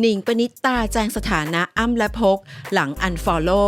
หนิงปณิตาแจ้งสถานะอ้ำและพก หลังอันฟอลโล่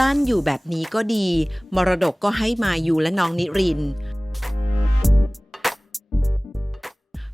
ลั่นอยู่แบบนี้ก็ดี มรดกก็ให้มาอยู่และน้องนิริน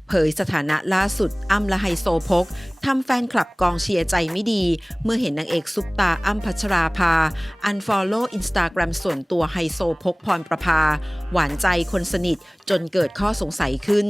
เผยสถานะล่าสุดอ้ำและไฮโซพก ทำแฟนคลับกองเชียร์ใจไม่ดี เมื่อเห็นนางเอกซุปตาอ้ำพัชราภา อันฟอลโล่อินสตาแกรมส่วนตัวไฮโซพกพรประภา หวานใจคนสนิทจนเกิดข้อสงสัยขึ้น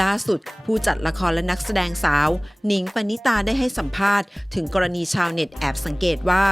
ล่าสุดผู้จัดละครและนักแสดงสาวหนิงปณิตาได้ให้สัมภาษณ์ ถึงกรณีชาวเน็ตแอบสังเกตว่า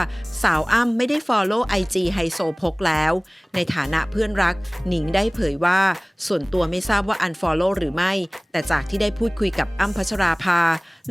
สาวอ้ำไม่ได้ Follow IG ไฮโซพกแล้ว ในฐานะเพื่อนรัก หนิงได้เผยว่า ส่วนตัวไม่ทราบว่า Unfollow หรือไม่ แต่จากที่ได้พูดคุยกับอ้ำพัชราภา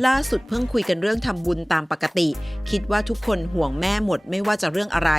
ล่าสุดเพิ่งคุยกันเรื่องทำบุญตามปกติ คิดว่าทุกคนห่วงแม่หมดไม่ว่าจะเรื่องอะไร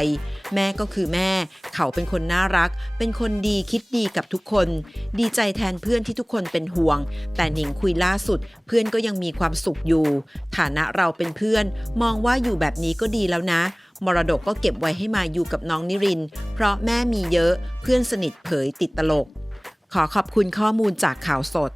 แม่ก็คือแม่ เขาเป็นคนน่ารัก เป็นคนดีคิดดีกับทุกคน ดีใจแทนเพื่อนที่ทุกคนเป็นห่วง แต่หนิงคุยล่าสุด เพื่อนก็ยังมีความสุขอยู่ ฐานะเราเป็นเพื่อน มองว่าอยู่แบบนี้ก็ดีแล้วนะมรดกก็เก็บไว้ให้มาอยู่กับน้องนิริน เพราะแม่มีเยอะเพื่อนสนิทเผยติดตลก ขอขอบคุณข้อมูลจากข่าวสด